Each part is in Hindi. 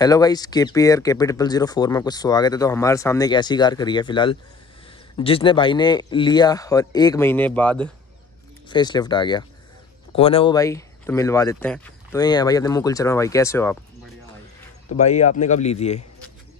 Hello guys K P air K P triple zero four में आपको स्वागत है। तो हमारे सामने एक ऐसी कार खड़ी है फ़िलहाल जिसने भाई ने लिया और एक महीने बाद फेस लिफ्ट आ गया। कौन है वो भाई? तो मिलवा देते हैं। तो ये है भाई अपने मुकुल शर्मा भाई कैसे हो आप? बढ़िया भाई। तो भाई आपने कब ली थी ये?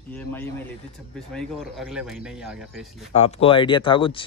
ये मई में ली थी छब्बीस मई को और अगले महीने ही आ गया फेस लिफ्ट आपको आइडिया था कुछ?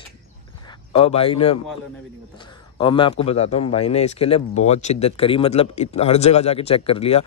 और भाई ने वालों ने भी नहीं बताया। और मैं आपको बताता हूँ भाई ने इसके लिए बहुत शिद्दत करी। मतलब हर जगह जाके चेक कर लिया।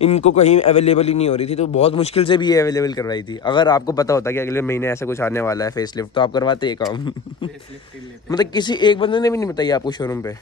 इनको कहीं अवेलेबल ही नहीं हो रही थी तो बहुत मुश्किल से भी ये अवेलेबल करवाई थी। अगर आपको पता होता कि अगले महीने ऐसा कुछ आने वाला है फेस लिफ्ट तो आप करवाते ये काम। मतलब किसी एक बंदे ने भी नहीं बताई आपको शोरूम पे?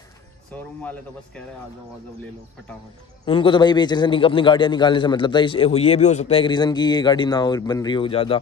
शोरूम वाले तो बस कह रहे हैं आ जाओ आ जाओ ले लो फटाफट। उनको तो भाई बेचने से अपनी गाड़ियाँ निकालने से मतलब था इस ये भी हो सकता है एक रीज़न की ये गाड़ी ना हो बन रही हो ज़्यादा।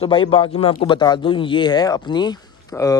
तो भाई बाकी मैं आपको बता दूँ ये है अपनी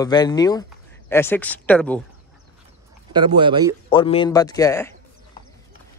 Venue S X turbo turbo है भाई और मेन बात क्या है?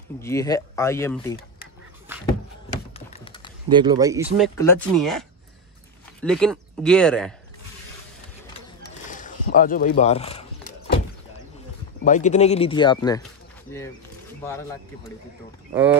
ये है आई एम टी देख लो भाई इसमें क्लच नहीं है लेकिन गियर है। आ जाओ भाई बाहर। भाई कितने की ली थी आपने? ये बारह लाख की पड़ी थी तो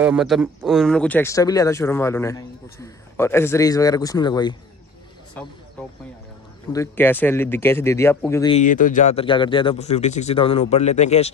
अ, मतलब उन्होंने कुछ एक्स्ट्रा भी लिया था शोरूम वालों ने? नहीं कुछ नहीं। और एसेसरीज वगैरह कुछ नहीं लगवाई? सब टॉप में ही आ गया तो कैसे कैसे दे दिया आपको? क्योंकि ये तो ज़्यादातर क्या करते हैं तो फिफ्टी सिक्सटी थाउज़ेंड ऊपर लेते हैं कैश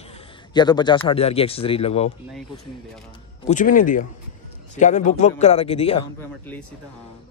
या तो पचास साठ हज़ार की एक्सेसरीज लगवाओ। नहीं कुछ नहीं दिया था। कुछ भी नहीं दिया? क्या आपने बुक वुक करा रखी थी क्या? हाँ।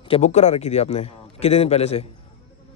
क्या बुक करा रखी थी आपने? हाँ, कितने दिन पहले से?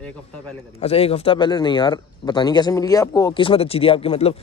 एक हफ़्ता पहले करी। अच्छा एक हफ़्ता पहले? नहीं यार पता नहीं कैसे मिल गया आपको। किस्मत अच्छी थी आपकी मतलब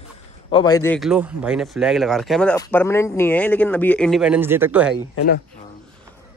ओ भाई देख लो भाई ने फ्लैग लगा रखा है। मतलब परमानेंट नहीं है लेकिन अभी इंडिपेंडेंस डे तक तो है ही है ना? हाँ।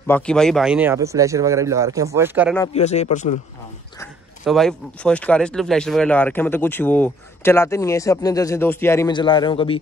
बाकी भाई भाई ने यहाँ पे फ्लैशर वगैरह भी लगा रखे हैं। फ़र्स्ट कार है ना आपकी वैसे पर्सनल तो भाई फ़र्स्ट कार है इसलिए फ्लैशर वगैरह लगा रखे हैं मतलब कुछ वो चलाते नहीं है ऐसे अपने जैसे दोस्त यारी में चला रहे हो कभी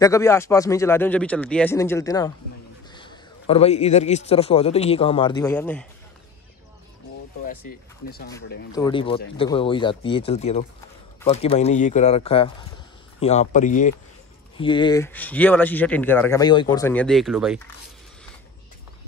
या कभी आसपास में ही चला रहे हो जब भी चलती है ऐसे नहीं चलती ना। नहीं और भाई इधर की इस तरफ़ से होता तो ये कहाँ मार दी भाई आपने? वो तो ऐसी निशान पड़े हैं थोड़ी बहुत देखो हो ही जाती है चलती है तो। बाकी भाई ने ये करा रखा है यहाँ पर ये ये ये वाला शीशा टेंट करा रखा है। भाई वही कौन सा नहीं है देख लो भाई।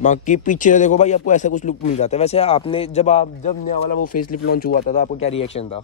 बाकी पीछे देखो भाई आपको ऐसा कुछ लुक मिल जाता है। वैसे आपने जब आप जब नया वाला वो फेस लिफ्ट लॉन्च हुआ था तो आपको क्या रिएक्शन था?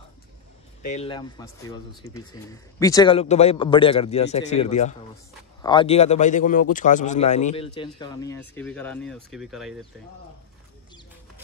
टेल लैंप मस्त थी बस उसके पीछे पीछे का लुक तो भाई बढ़िया कर दिया सेक्सी कर दिया। था। आगे का तो भाई देखो मेरे को कुछ खास पसंद आया नहीं। चेंज करानी है इसकी भी करानी है उसकी भी कराई देते हैं।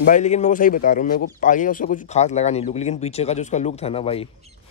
भाई लेकिन मेरे को सही बता रहा हूँ मेरे को आगे का उसका कुछ खास लगा नहीं लुक लेकिन पीछे का जो उसका लुक था ना भाई।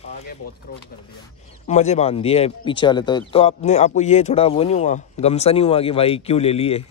आगे बहुत क्रॉप कर दिया। मज़े बाँध दिए पीछे वाले तो। तो आपने आपको ये थोड़ा वो नहीं हुआ गमसा नहीं हुआ कि भाई क्यों ले लिए?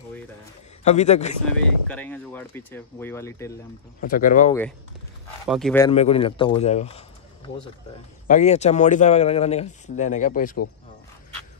अभी तक। इसमें भी करेंगे जुगाड़ पीछे वही वाली टेल का अच्छा करवाओगे? बाकी वैन मेरे को नहीं लगता हो जाएगा। हो सकता है। बाकी अच्छा मॉडिफाई वगैरह कराने का लेना क्या आपको इसको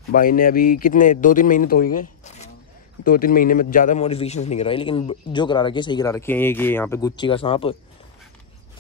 भाई ने अभी कितने दो तीन महीने तो हो गए। हाँ। दो तीन महीने में ज़्यादा मॉडिफिकेशन नहीं कराई लेकिन जो करा रखी है सही करा रखी है। ये कि यहाँ पे गुच्ची का सांप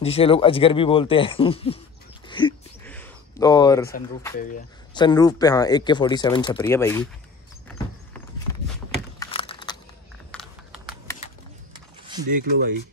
जिसे लोग अजगर भी बोलते हैं। और सनरूफ पे भी है। सनरूफ पे हाँ एक के फोर्टी सेवन छप रही है भाई। की देख लो भाई।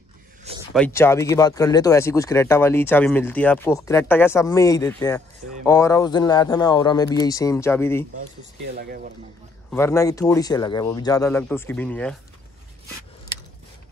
भाई चाबी की बात कर ले तो ऐसी कुछ क्रेटा वाली चाबी मिलती है आपको। क्रेटा क्या सब में यही देते हैं। और उस दिन लाया था मैं और में भी यही सेम चाबी थी। बस उसकी अलग है वरना की। वरना की थोड़ी सी अलग है वो भी ज़्यादा अलग तो उसकी भी नहीं है।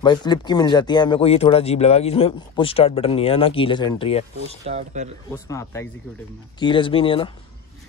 भाई फ्लिप की मिल जाती है मेरे को ये थोड़ा अजीब लगा कि इसमें पुश स्टार्ट बटन नहीं है ना कीलेस एंट्री है। वो स्टार्ट फिर उसमें आता है एग्जीक्यूटिव में। कीलेस भी नहीं है ना?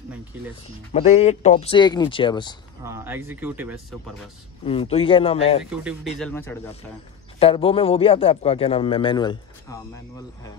नहीं कीलेस नहीं है। मतलब एक टॉप से एक नीचे है बस। हाँ एग्जीक्यूटिव है इससे ऊपर बस। हम्म, तो ये क्या नाम है? एग्जीक्यूटिव डीजल में चढ़ जाता है। टर्बो में वो भी आता है आपका क्या नाम है मैनुअल? हाँ मैनुअल है।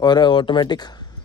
और ऑटोमेटिक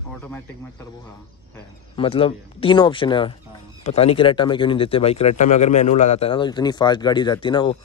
ऑटोमेटिक में टर्बो हाँ है। मतलब तीनों ऑप्शन है। हाँ। पता नहीं करेटा में क्यों नहीं देते भाई। करेटा में अगर मैनुअल आ जाता है ना तो इतनी फास्ट गाड़ी रहती है ना वो।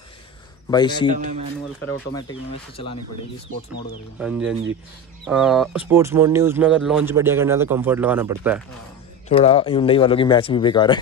भाई सीट मैनुअल फिर ऑटोमेटिक में वैसे चलानी पड़ेगी स्पोर्ट्स मोड करके हाँ जी हाँ जी। स्पोर्ट्स मोड नहीं उसमें अगर लॉन्च बढ़िया करना है तो कंफर्ट लगाना पड़ता है। हाँ। थोड़ा हिंडई वालों की मैच भी बेकार है।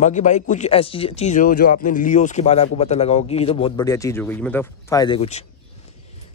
बाकी भाई कुछ ऐसी चीज़ हो जो आपने ली हो उसके बाद आपको पता लगा हो कि ये तो बहुत बढ़िया चीज़ हो गई मतलब फ़ायदे कुछ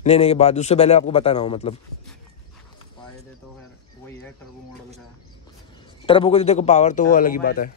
लेने के बाद उससे पहले आपको बताना हो मतलब। फ़ायदे तो फिर वही है टर्बो मॉडल का। टर्बो को तो देखो पावर तो वो अलग ही बात है।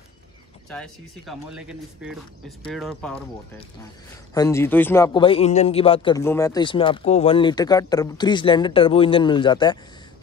चाहे सीसी कम हो लेकिन स्पीड स्पीड और पावर बहुत है इसमें। हाँ जी तो इसमें आपको भाई इंजन की बात कर लूँ मैं तो इसमें आपको वन लीटर का turbo three cylinder turbo engine मिल जाता है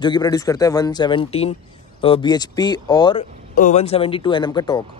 जो कि प्रोड्यूस करता है one seventeen B H P और one seventy two N M का टॉक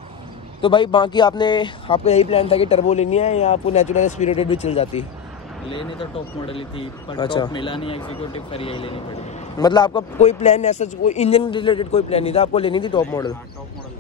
तो भाई बाकी आपने आपका यही प्लान था कि टर्बो लेनी है या आपको नेचुरल स्पिरिटेड भी चल जाती? लेनी तो टॉप मॉडल ही थी पर अच्छा। टॉप मिला नहीं एग्जीक्यूटिव फिर यही लेनी पड़ी। मतलब आपका कोई प्लान ऐसा कोई इंजन रिलेटेड कोई प्लान नहीं था आपको लेनी थी टॉप मॉडल टॉप मॉडल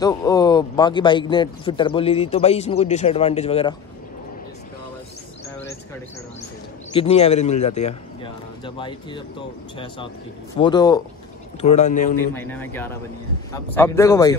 तो ओ, बाकी बाइक ने फिर टर्बो ली थी तो भाई इसमें कोई डिसएडवांटेज वगैरह? इसका बस एवरेज का डिसएडवांटेज कितनी एवरेज मिल जाती है? जब आई थी जब तो छः सात की वो तो थोड़ा न्यू न्यू महीने में ग्यारह बनी है। अब अब देखो भाई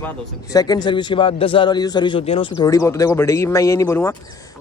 सेकंड सर्विस के बाद दस हज़ार वाली जो सर्विस होती है ना उसमें थोड़ी बहुत तो देखो बढ़ेगी। मैं ये नहीं बोलूँगा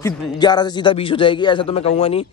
कि ग्यारह से सीधा बीस हो जाएगी ऐसा तो मैं कहूँगा नहीं।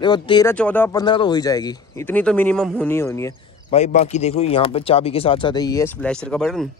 देखो तेरह चौदह पंद्रह तो हो ही जाएगी। इतनी तो मिनिमम होनी होनी है। भाई बाकी देखो यहाँ पे चाबी के साथ साथ ये स्प्लैशर का बटन।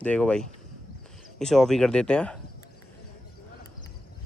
देखो भाई इसे ऑफ़ ही कर देते हैं।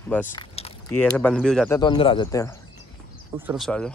बस ये ऐसे बंद भी हो जाता है तो अंदर आ जाते हैं। उस तरफ़ से आ जाओ।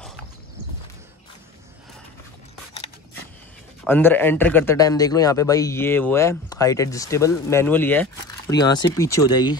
अंदर एंटर करते टाइम देख लो यहाँ पे भाई ये वो है हाइट एडजस्टेबल मैनुअल ही है और यहाँ से पीछे हो जाएगी।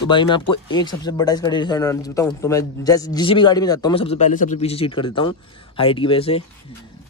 तो भाई मैं आपको एक सबसे बड़ा इसका डिसएडवांटेज बताऊँ तो मैं जैसे जिस भी गाड़ी में जाता हूँ मैं सबसे पहले सबसे पीछे सीट कर देता हूँ हाइट की वजह से।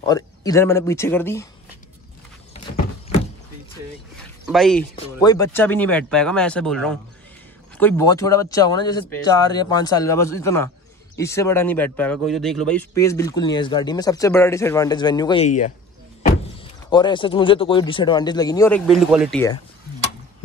और इधर मैंने पीछे कर दी। पीछे भाई कोई बच्चा भी नहीं बैठ पाएगा मैं ऐसा बोल रहा हूँ। कोई बहुत छोटा बच्चा हो ना जैसे चार या पाँच साल का बस इतना। इससे बड़ा नहीं बैठ पाएगा कोई तो देख लो भाई स्पेस बिल्कुल नहीं है इस गाड़ी में। सबसे बड़ा डिसएडवांटेज वेन्यू का यही है। और ऐसे मुझे तो कोई डिसएडवांटेज लगी नहीं और एक बिल्ड क्वालिटी है।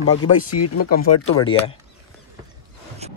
बाकी भाई सीट में कंफर्ट तो बढ़िया है।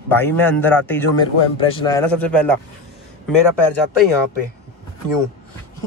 भाई मैं अंदर आते ही जो मेरे को इम्प्रेशन आया ना सबसे पहला मेरा पैर जाता है यहाँ पे यूँ।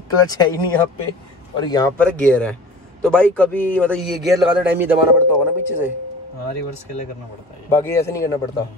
क्लच है ही नहीं यहाँ पे और यहाँ पर गियर है। तो भाई कभी मतलब ये गियर लगाते टाइम ये दबाना पड़ता होगा ना पीछे से? हाँ रिवर्स के लिए करना पड़ता है बाकी ऐसे नहीं करना पड़ता।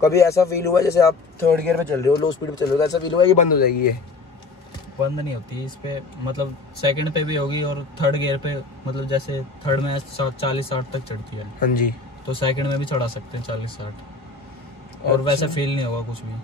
कभी ऐसा फील हुआ जैसे आप थर्ड गियर पे चल रहे हो लो स्पीड पे चल रहे हो तो ऐसा फील हुआ ये बंद हो जाएगी ये? बंद नहीं होती इस पे मतलब सेकंड पे भी होगी और थर्ड गियर पे मतलब जैसे थर्ड में चालीस साठ तक चढ़ती है। हाँ जी। तो सेकंड में भी चढ़ा सकते हैं चालीस साठ। और वैसे फील नहीं होगा कुछ भी।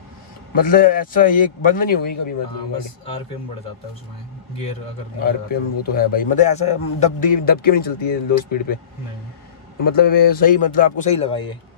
मतलब ऐसा ये बंद नहीं हुई कभी हाँ, मतलब बस आरपीएम बढ़ जाता है उसमें गियर अगर आरपीएम वो तो है भाई मतलब ऐसा दब दब के भी नहीं चलती है लो स्पीड पे। नहीं। तो मतलब सही मतलब आपको सही लगा ये। हाँ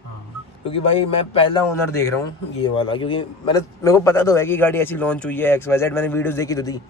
क्योंकि भाई मैं पहला ओनर देख रहा हूँ ये वाला क्योंकि मैंने मेरे को पता तो है कि गाड़ी ऐसी लॉन्च हुई है एक्स वाई जेड मैंने वीडियोस देखी तो थी।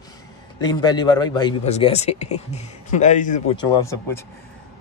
लेकिन पहली बार भाई भाई भी फंस गया ऐसे। मैं इसी से पूछूँगा आप सब कुछ।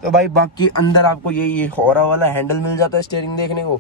तो भाई बाकी अंदर आपको ये ये हॉरा वाला हैंडल मिल जाता है स्टेयरिंग देखने को।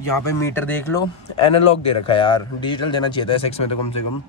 यहाँ पे मीटर देख लो। एनालॉग दे रखा है यार। डिजिटल देना चाहिए था एस में तो कम से कम।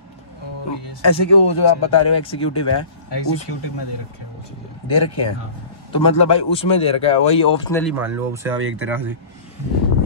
ऐसे कि वो जो आप बता रहे हो एक्सिक्यूटिव है एग्जीक्यूटिव में दे रखे हैं दे रखे हैं? हाँ। तो मतलब भाई उसमें दे रखा है। वही ऑप्शनली मान लो उसे आप एक तरह से।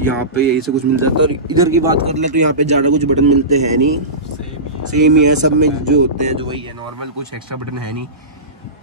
यहाँ पे यही से कुछ मिल जाता है। और इधर की बात कर ले तो यहाँ पे ज़्यादा कुछ बटन मिलते हैं नहीं। सेम ही है सब में जो होते हैं जो वही है नॉर्मल कुछ एक्स्ट्रा बटन है नहीं।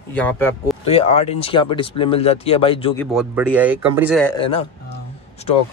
यहाँ पे आपको तो ये आठ इंच की यहाँ पे डिस्प्ले मिल जाती है भाई जो कि बहुत बढ़िया है। कंपनी से है ना? हाँ। स्टॉक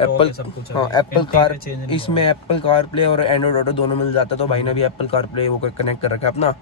एप्पल हाँ एप्पल कार इसमें एप्पल कार प्ले और एंड्रॉइड ऑटो दोनों मिल जाता है तो भाई ने भी एप्पल कार प्ले वो कनेक्ट कर रखा है अपना।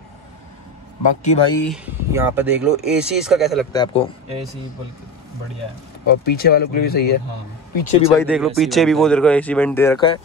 बाकी भाई यहाँ पे देख लो एसी इसका कैसा लगता है आपको। एसी बढ़िया है। और पीछे वालों के लिए भी सही है। हाँ। पीछे भी भाई देख लो पीछे भी वो दे रखा है एसी वेंट दे रखा है।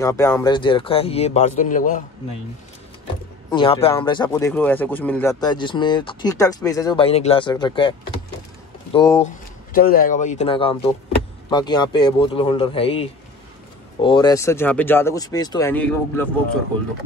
यहाँ पे आमरेस दे रखा है। ये बाहर से तो नहीं लगवा? नहीं। यहाँ पे आमरेस आपको देख लो ऐसे कुछ मिल जाता है जिसमें ठीक ठाक स्पेस है जो भाई ने ग्लास रख रखा है। तो चल जाएगा भाई इतना काम तो। बाकी यहाँ पे बोतल होल्डर है ही। और ऐसा जहाँ पे ज़्यादा कुछ स्पेस तो है नहीं एक वो ग्लव बॉक्स और खोल दो।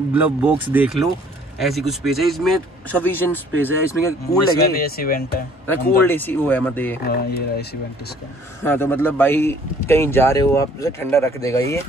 ग्लव बॉक्स देख लो। ऐसी कुछ स्पेस है इसमें सफिशिएंट स्पेस है इसमें क्या कूल्ड इसमें है एसी वेंट है कूल्ड एसी वो है मतलब ये। हाँ ये रहा एसी वेंट इसका। हाँ तो मतलब भाई कहीं जा रहे हो आप तो ठंडा रख देगा ये।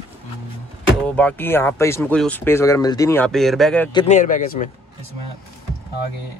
तो बाकी यहाँ पे इसमें कोई स्पेस वगैरह मिलती नहीं यहाँ पे एयर बैग है। कितने एयर बैग है इसमें? इसमें आगे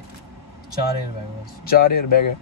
चार एयर बैग बस। चार एयर बैग है।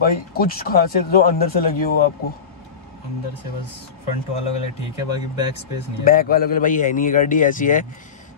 भाई कुछ खासियत जो अंदर से लगी हो आपको? अंदर से बस फ्रंट वालों के लिए ठीक है बाकी बैक स्पेस नहीं है। बैक वालों के लिए भाई है नहीं गाड़ी ऐसी है।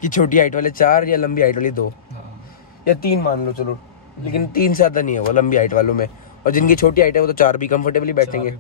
कि छोटी हाइट वाले चार या लंबी हाइट वाले दो। हाँ। या तीन मान लो चलो। लेकिन तीन से ज़्यादा नहीं है वो लंबी हाइट वालों में। और जिनकी छोटी हाइट है वो तो चार भी कंफर्टेबली बैठेंगे।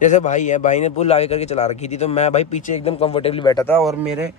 जैसे भाई है भाई ने पुल आगे करके चला रखी थी तो मैं भाई पीछे एकदम कंफर्टेबली बैठा था और मेरे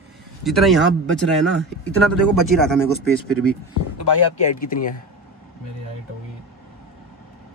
जितना यहाँ बच रहा है ना इतना तो देखो बच ही रहा था मेरे को स्पेस फिर भी। तो भाई आपकी हाइट कितनी है? मेरी हाइट होगी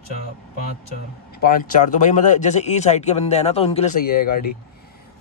चार पाँच चार। पाँच चार। तो भाई मतलब जैसे इस हाइट के बंदे हैं ना तो उनके लिए सही है गाड़ी।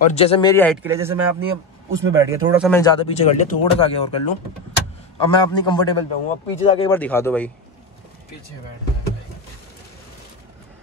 और जैसे मेरी हाइट के लिए जैसे मैं अपनी उसमें बैठ गया। थोड़ा सा मैंने ज़्यादा पीछे कर लिया थोड़ा सा आगे और कर लूँ। अब मैं अपनी कंफर्टेबल पे हूँ। अब पीछे जाके एक बार दिखा दो भाई। पीछे बैठ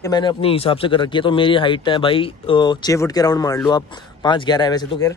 ये मैंने अपने हिसाब से कर रखी है तो मेरी हाइट है भाई छः फुट के राउंड मान लो आप। पाँच ग्यारह है वैसे तो खैर।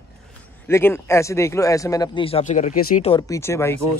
लेकिन ऐसे देख लो ऐसे मैंने अपने हिसाब से कर रखी है सीट और पीछे भाई को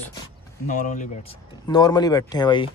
नॉर्मली बैठ सकते नॉर्मली बैठे हैं भाई।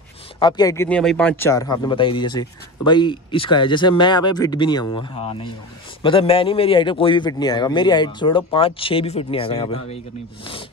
आपकी हाइट कितनी है भाई? पाँच चार आपने बताई दी जैसे। तो भाई इसका है जैसे मैं यहाँ पे फिट भी नहीं आऊँगा। हाँ नहीं होगा। मतलब मैं नहीं मेरी हाइट कोई भी फिट नहीं आएगा। मेरी हाइट छोड़ो पाँच छः भी फिट नहीं आएगा यहाँ पे।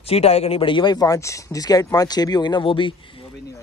सीट आगे करनी पड़ेगी भाई पाँच जिसकी हाइट पाँच छः भी होगी ना वो भी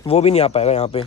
वो भी नहीं आ पाएगा यहाँ पे।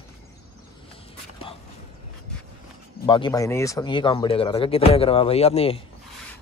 बाकी भाई ने ये सब ये काम बढ़िया करा रखा कितने का करवाया भाई आपने?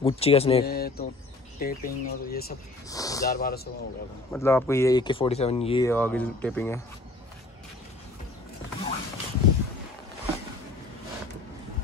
गुच्ची का स्नेक तो टेपिंग और ये सब हज़ार बारह सौ में होगा मतलब आपको ये ए के फोर्टी सेवन ये आगे टेपिंग है।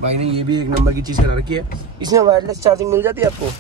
भाई ने ये भी एक नंबर की चीज़ करा रखी है। इसमें वायरलेस चार्जिंग मिल जाती है आपको?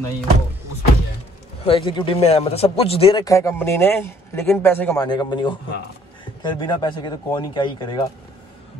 नहीं वो उसमें है एग्जीक्यूटिव में है मतलब सब कुछ दे रखा है कंपनी ने लेकिन पैसे कमाने कंपनी को। हाँ। फिर बिना पैसे के तो कौन ही क्या ही करेगा।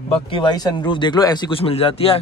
बाकी भाई सनरूफ देख लो ऐसी कुछ मिल जाती है।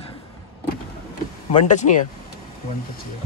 वन टच नहीं है। वन टच है।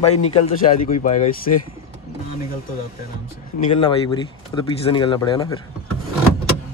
भाई निकल तो शायद ही कोई पाएगा इससे। ना निकल तो जाते हैं आराम से। निकलना भाई एक बारी तो पीछे से निकलना पड़ेगा ना फिर।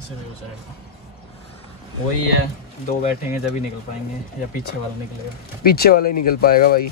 से भी वही है दो बैठेंगे जब ही निकल पाएँगे या पीछे वाला निकलेगा। पीछे वाला ही निकल पाएगा भाई।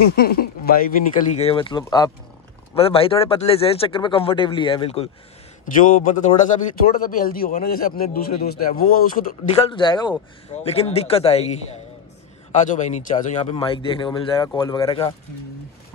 भाई भी निकल ही गए मतलब आप मतलब भाई थोड़े पतले से चक्कर में कंफर्टेबली है बिल्कुल। जो मतलब थोड़ा सा भी थोड़ा सा भी हेल्दी होगा ना जैसे अपने दूसरे दोस्त हैं वो उसको तो निकल तो जाएगा वो लेकिन दिक्कत आएगी। आ जाओ भाई नीचे आ जाओ यहाँ पे माइक देखने को मिल जाएगा कॉल वगैरह का।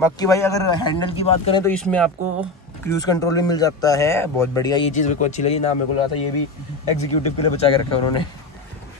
बाकी भाई अगर हैंडल की बात करें तो इसमें आपको क्रूज कंट्रोल भी मिल जाता है। बहुत बढ़िया ये चीज़ मेरे को अच्छी लगी ना मेरे को लगा था ये भी एग्जीक्यूटिव के लिए बचा के रखा है उन्होंने।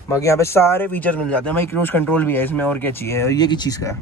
बाकी यहाँ पे सारे फीचर मिल जाते हैं। भाई क्रूज कंट्रोल भी है इसमें और क्या चाहिए? और ये किस चीज़ का है?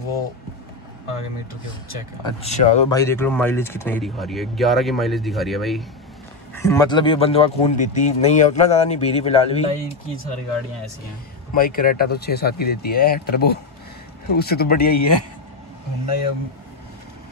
वो आगे मीटर के चेक अच्छा तो भाई देख लो माइलेज कितनी दिखा रही है। ग्यारह की माइलेज दिखा रही है भाई। मतलब ये बंदों का खून पीती नहीं है उतना ज़्यादा नहीं पी रही फ़िलहाल भी। की सारी गाड़ियाँ ऐसी हैं। भाई करेटा तो छः सात की देती है टर्बो उससे तो बढ़िया ही है।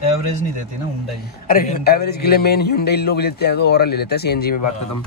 एवरेज नहीं देती ना Hyundai अरे एवरेज के लिए मेन Hyundai लोग लेते हैं तो और ले लेते हैं सीएनजी में बात खत्म।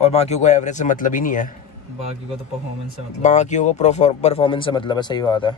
और बाकियों को एवरेज से मतलब ही नहीं है। बाकी को तो परफॉर्मेंस से मतलब। बाकियों को परफॉर्मेंस से मतलब है सही बात है।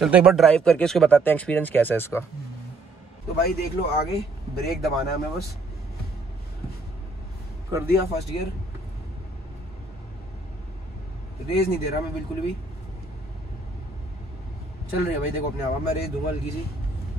चल तो एक बार ड्राइव करके इसको बताते हैं एक्सपीरियंस कैसा है इसका। तो भाई देख लो आगे ब्रेक दबाना है हमें बस। कर दिया फ़र्स्ट गियर रेस नहीं दे रहा मैं बिल्कुल भी। चल रही है भाई, देखो अपने आप मैं रेस दूँगा हल्की सी।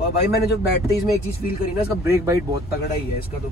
और भाई, मैंने जो बैठते इसमें एक चीज़ फील करी ना, इसका ब्रेक बाइट बहुत तगड़ा ही है इसका तो।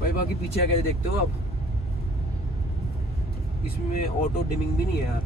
भाई, बाकी पीछे कैसे देखते हो आप, इसमें ऑटो डिमिंग भी नहीं है यार।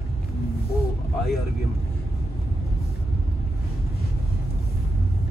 वो आई आर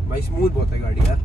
भाई स्मूथ बहुत है गाड़ी यार।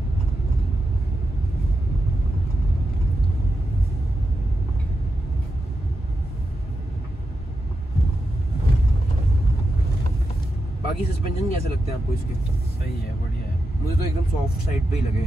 बाकी सस्पेंशन कैसे लगते हैं आपको इसके? सही है बढ़िया है। मुझे तो एकदम सॉफ्ट साइड पे ही लगे।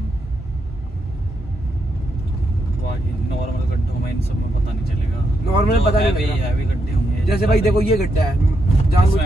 बाकी नॉर्मल गड्ढों में इन सब में पता नहीं चलेगा। में पता नहीं हैवी हैवी गड्ढे होंगे जैसे भाई देखो ये गड्ढा है।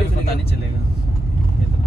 भी पता नहीं चलेगा। चलेगा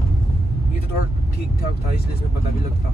ये तो थोड़ा ठीक ठाक था इसलिए इसमें पता भी लगता।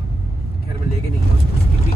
खैर मैं लेके नहीं गया उसको स्किप भी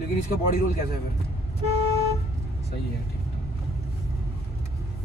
लेकिन इसका बॉडी रोल कैसा है फिर? सही है ठाक।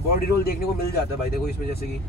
बॉडी रोल देखने को मिल जाता है भाई देखो इसमें जैसे कि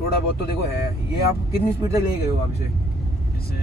थोड़ा बहुत तो देखो है। ये आप कितनी स्पीड तक ले गए हो आप इसे? इसे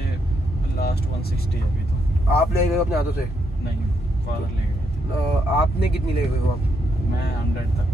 लास्ट 160 है अभी तो। आप ले गए हो अपने हाथों से? नहीं फादर ले गए थे। आपने कितनी ले गए हो आप? मैं 100 तक।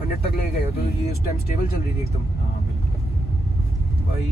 हंड्रेड तक ले गए हो तो ये उस टाइम स्टेबल चल रही थी एकदम? हाँ बिल्कुल। भाई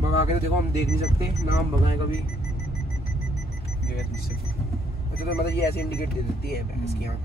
भगा के तो देखो हम देख नहीं सकते ना हम भगाएँ कभी। अच्छा तो मतलब ये ऐसे इंडिकेट दे देती है भैंस की आँख।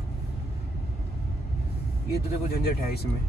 ये तो देखो झंझट है इसमें।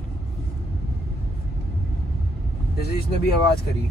जैसे इसने भी आवाज़ करी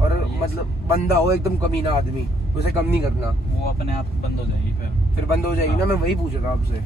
और हाँ, मतलब बंदा हो एकदम कमीना आदमी उसे कम नहीं करना। वो अपने आप बंद हो जाएगी फिर। फिर बंद हो जाएगी ना हाँ। मैं वही पूछ रहा आपसे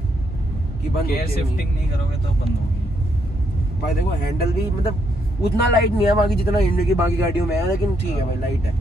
कि बंद गेयर। शिफ्टिंग नहीं। करोगे तो बंद होगी। भाई देखो हैंडल भी मतलब उतना लाइट नहीं है बाकी जितना इंडिया की बाकी गाड़ियों में है लेकिन ठीक है भाई लाइट है।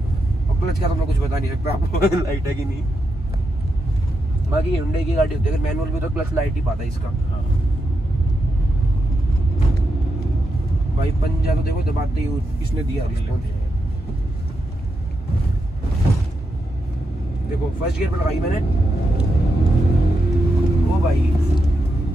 और क्लच का तो मैं कुछ बता नहीं सकता आपको लाइट है कि नहीं। बाकी हिंडे की गाड़ी होती है अगर मैनुअल भी तो क्लच लाइट ही पाता है इसका हाँ भाई पंजा तो देखो, दबाते ही इसने दिया रिस्पॉन्स देखो फ़र्स्ट गियर पर लगाई मैंने। वो भाई,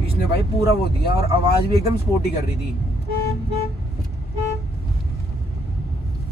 इसने भाई पूरा वो दिया और आवाज़ भी एकदम स्पोर्टी कर रही थी।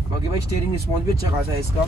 बाकी भाई स्टीयरिंग रिस्पॉन्स भी अच्छा खासा है इसका।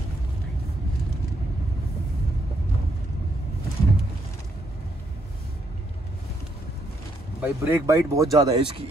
भाई ब्रेक बाइट बहुत ज़्यादा है इसकी।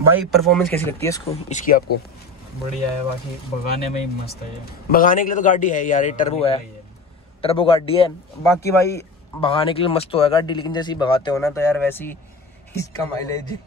भाई परफॉर्मेंस कैसी लगती है इसको इसकी आपको? बढ़िया है बाकी भगाने में ही मस्त है ये। भगाने के लिए तो गाड़ी है यार ये टर्बो है। टर्बो गाड़ी है। बाकी भाई भगाने के लिए मस्त तो है गाड़ी लेकिन जैसे ही भगाते हो ना तो यार वैसी इसका माइलेज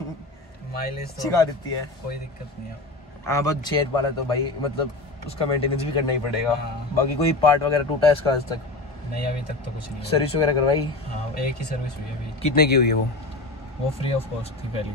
माइलेज तो सिखा देती है। कोई दिक्कत नहीं है। हाँ बस छेद वाला तो भाई मतलब उसका मेंटेनेंस भी करना ही पड़ेगा। हाँ। बाकी कोई पार्ट वगैरह टूटा है इसका आज तक? नहीं अभी तक तो कुछ नहीं सर्विस वगैरह करवाई? हाँ एक ही सर्विस हुई है अभी। कितने की हुई है वो? वो फ्री ऑफ़ कॉस्ट थी पहली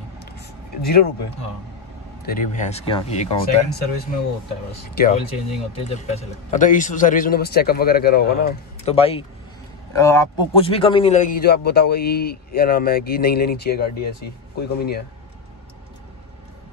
ज़ीरो रुपए? हाँ। तेरी भैंस की आँख ये कहाँ होता है। सेकंड सर्विस में वो होता है बस। क्या? ऑयल चेंजिंग होती है जब पैसे लगते हाँ, तो इस सर्विस में तो बस चेकअप वगैरह करा होगा ना। तो भाई आपको कुछ भी कमी नहीं लगेगी जो आप बताओगे कि क्या नाम है कि नहीं लेनी चाहिए गाड़ी ऐसी। कोई कमी नहीं है।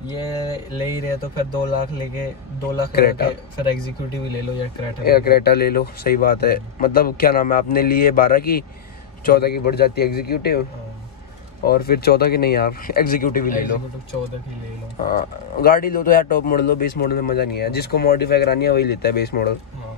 ये ले ही रहे तो फिर दो लाख लेके दो लाख क्रेटा। फिर एग्जीक्यूटिव ले लो या क्रेटा या क्रेटा ले। लो सही बात है। मतलब क्या नाम है आपने लिए बारह की चौदह की बढ़ जाती है एग्जीक्यूटिव हाँ, और फिर चौदह की नहीं यार एग्जीक्यूटिव ही ले लो। चौदह की ले लो। हाँ गाड़ी लो तो यार टॉप मॉडल लो बेस मॉडल में मज़ा नहीं है। जिसको मॉडिफाई करानी है वही लेता है बेस मॉडल हाँ।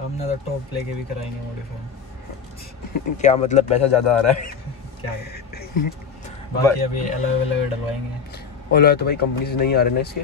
हमने तो टॉप लेके भी कराएँगे मॉडिफाई क्या मतलब पैसा ज़्यादा आ रहा है? क्या? बाकी अभी अलग अलग डलवाएँगे। ओला तो भाई कंपनी से नहीं आ रहे ना इसके?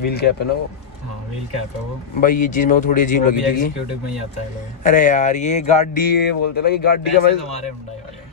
व्हील कैप है ना वो? हाँ व्हील कैप है वो। भाई ये चीज़ मेरे को थोड़ी अजीब लगी थी में आता है अरे यार ये गाड़ी बोलते ना कि गाड़ी का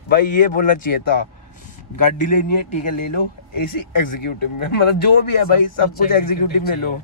भाई ये बोलना चाहिए था। गाड़ी लेनी है ठीक है ले लो। एसी एग्जीक्यूटिव में मतलब जो भी है भाई सब कुछ एग्जीक्यूटिव में लो।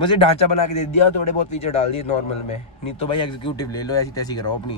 मुझे ढांचा बना के दे दिया थोड़े बहुत फीचर डाल दिए नॉर्मल में। नहीं तो भाई एग्जीक्यूटिव ले लो ऐसी तैसी कराओ अपनी।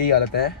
यही हालत है।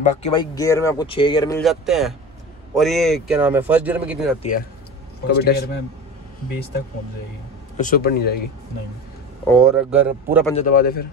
बाकी भाई गियर में आपको छह गियर मिल जाते हैं। और ये क्या नाम है फ़र्स्ट गियर में कितनी जाती है? कभी गियर में बीस तक पहुँच जाएगी। उससे ऊपर नहीं जाएगी? नहीं। और अगर पूरा पंजा दबा दे फिर?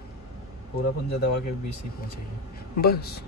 पूरा पंजा दबा के बीस ही पहुंचेगी। बस।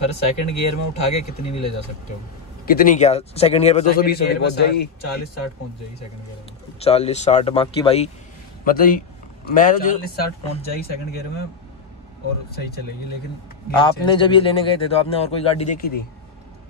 फिर सेकंड गियर में उठा के कितनी भी ले जा सकते हो। कितनी क्या? सेकंड गियर पे दो सौ बीस पहुँच जाएगी। चालीस साठ पहुँच जाएगी सेकंड गियर में। चालीस साठ बाकी भाई मतलब मैं तो जो चालीस साठ पहुँच जाएगी सेकंड गियर में और सही चलेगी लेकिन आपने जब ये लेने गए थे तो आपने और कोई गाड़ी देखी थी?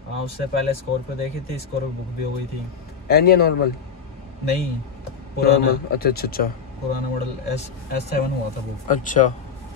हाँ उससे पहले स्कॉर्पियो देखी थी स्कॉर्पियो बुक भी हो गई थी। एन या नॉर्मल? नहीं पुराना। अच्छा अच्छा अच्छा। पुराना मॉडल एस एस सेवन हुआ था बुक अच्छा।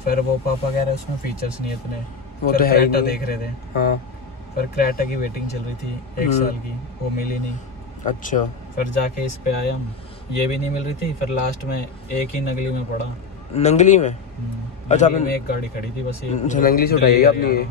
फिर वो पापा कह रहे उसमें फीचर्स नहीं इतने। वो तो है ही नहीं। देख रहे थे। हाँ। फिर क्रेटा की वेटिंग चल रही थी एक हम्म। साल की वो मिली नहीं। अच्छा। फिर जाके इस पे आए हम। ये भी नहीं मिल रही थी फिर लास्ट में एक ही नगली में पड़ा। नंगली में? हम्म, अच्छा, नगली आपने- एक गाड़ी खड़ी थी बस ये अच्छा, पूरे से उठाई है आपने ये?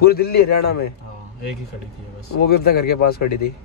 पूरी दिल्ली हरियाणा में? हाँ एक ही खड़ी थी बस। वो भी अपने घर के पास खड़ी थी।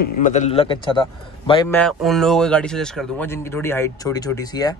मतलब लक अच्छा था। भाई मैं उन लोगों को गाड़ी सजेस्ट कर दूँगा जिनकी थोड़ी हाइट छोटी छोटी सी है।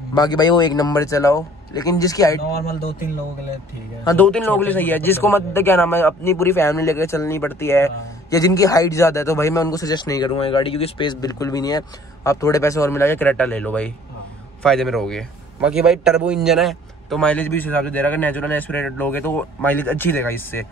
बाकी भाई वो एक नंबर चलाओ। लेकिन जिसकी हाइट नॉर्मल दो तीन लोगों के लिए ठीक है। हाँ दो तीन लोगों के लिए सही है। जिसको मतलब क्या नाम है अपनी पूरी फैमिली लेकर चलनी पड़ती है। हाँ। या जिनकी हाइट ज़्यादा है तो भाई मैं उनको सजेस्ट नहीं करूँगा ये गाड़ी क्योंकि स्पेस बिल्कुल भी नहीं है। आप थोड़े पैसे और मिला के करेटा ले लो भाई। हाँ। फ़ायदे में रहोगे। बाकी भाई टर्बो इंजन है तो माइलेज भी उस हिसाब से दे रहा है। नेचुरल एस्पिरेटेड लोगे तो माइलेज अच्छी देगा इससे।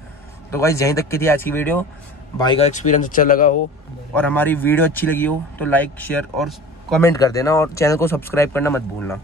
तो भाई यहीं तक की थी आज की वीडियो भाई का एक्सपीरियंस अच्छा लगा हो और हमारी वीडियो अच्छी लगी हो तो लाइक शेयर और कमेंट कर देना और चैनल को सब्सक्राइब करना मत भूलना।